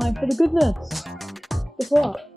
time for the goodness. Guess what?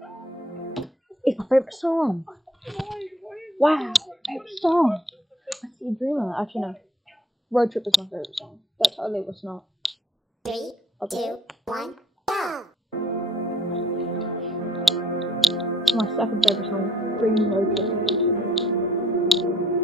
It's my favorite song. Wow, favorite song. I see a dreamer. Actually, no. Road Trip is my favorite song. That totally was not. Three, Okay. two, one, go! My second favorite song. Dream Road Trip.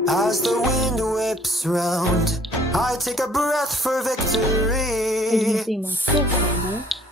As the wind whips round, I take a breath for As you can victory. see, my short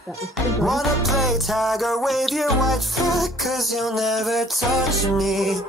Wanna play or wave your white flag, cause you'll never touch me.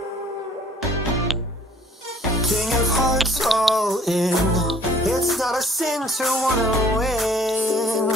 King of hearts all in. It's not a sin to wanna win.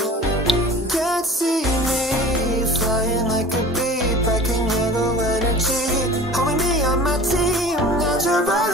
Can't see me flying like a bee, back in yellow energy. Holding me on my team naturally. I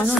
I don't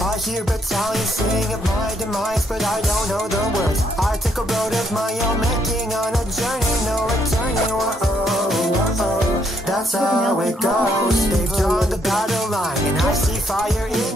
I hear battalions sing of my demise, but I don't know the words. I take a road of my own making on a journey, no returning. Whoa, oh, oh, whoa, oh. whoa. That's how it goes. They've drawn the battle line, and I see fire in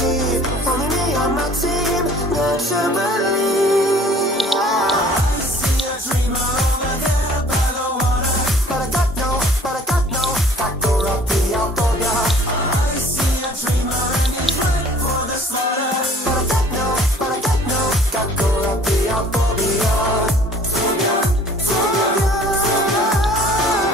energy. Only me on my team. But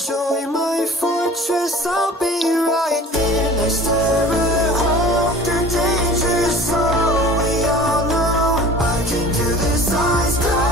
Enjoy my fortress, I'll be right stare at home, they're dangerous, so we all know I can do this eyes closed.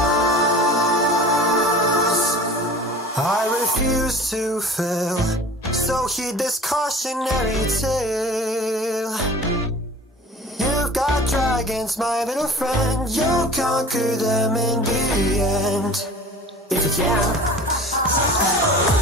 I refuse to fail, so heed this cautionary tale. You've got dragons, my little friend. You'll conquer them in the end. If you can.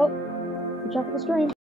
Well, watch out for the stream.